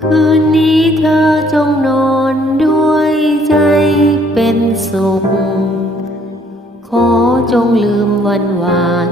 คืนนี้เธ งลืมวันวาน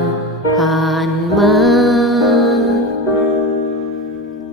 ผ่านมา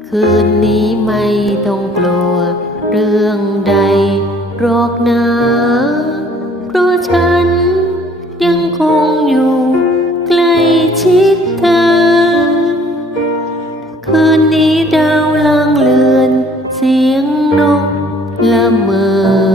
คืนนี้ไม่ต้องกลัวเรื่องใดหรอกนะเพราะฉันยังคงอยู่ใกล้ชิดเธอ คืนนี้ดาวลางเลือน เสียงนกละเมอ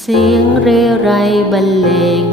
เสียงเรไรบรรเลง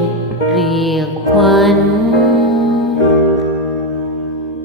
เรียกควัน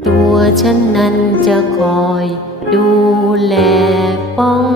ตัวฉันนั้นจะคอยดูแลป้อง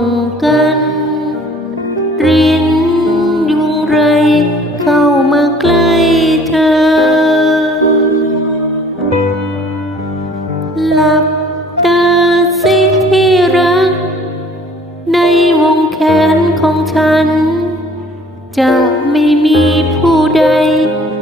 จะไม่มีผู้ใด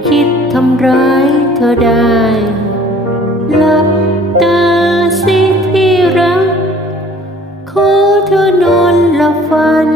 คิดทำร้ายเธอได้หลับตาสิที่รัก ขอเธอนอนหลับฝัน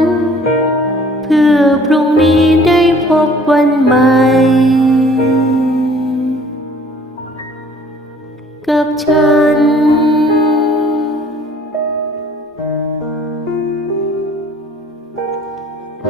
เพื่อพรุ่งนี้ได้พบวันใหม่ กับฉัน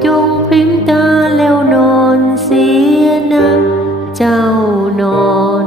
จง เจ้านอน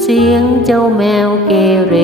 เสียงเจ้าแมวเกเร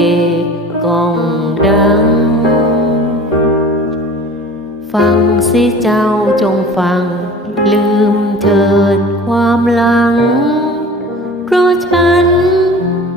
ก้องดัง ฟังสิเจ้าจงฟัง ลืมเถิดความหลัง เพราะฉัน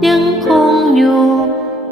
ยังคงอยู่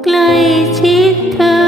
ใกล้ชิดเธอ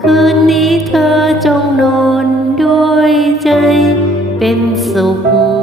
คืนนี้เธอจงนอนด้วยใจเป็นสุข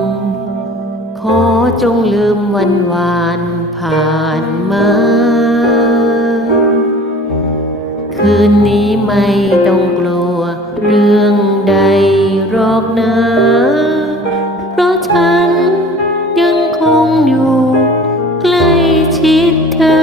ขอจงลืมวันวานผ่านมา คืนนี้ไม่ต้องกลัวเรื่องใดหรอกนะเพราะฉันยังคงอยู่ใกล้ชิดเธอ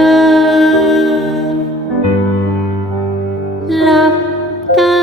หลับตา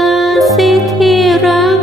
สิที่รัก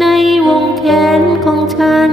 ในวงแขนของฉัน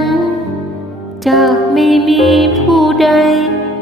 จะไม่มีผู้ใด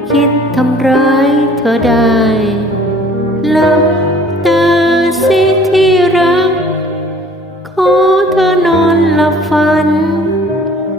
คิดทำร้ายเธอได้หลับตาสิที่รัก ขอเธอนอนหลับฝัน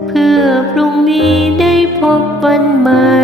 เพื่อพรุ่งนี้ได้พบวันใหม่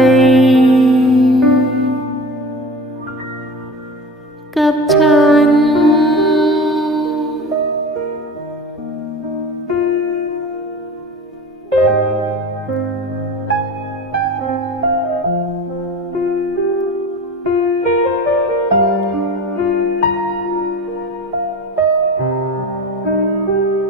กับฉัน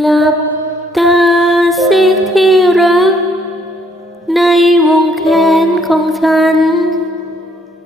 หลับตาสิที่รัก ในวงแขนของฉัน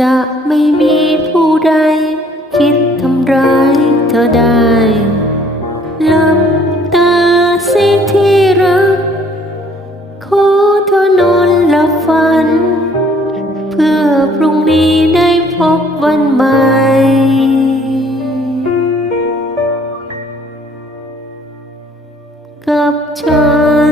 จะไม่มีผู้ใด คิดทำร้ายเธอได้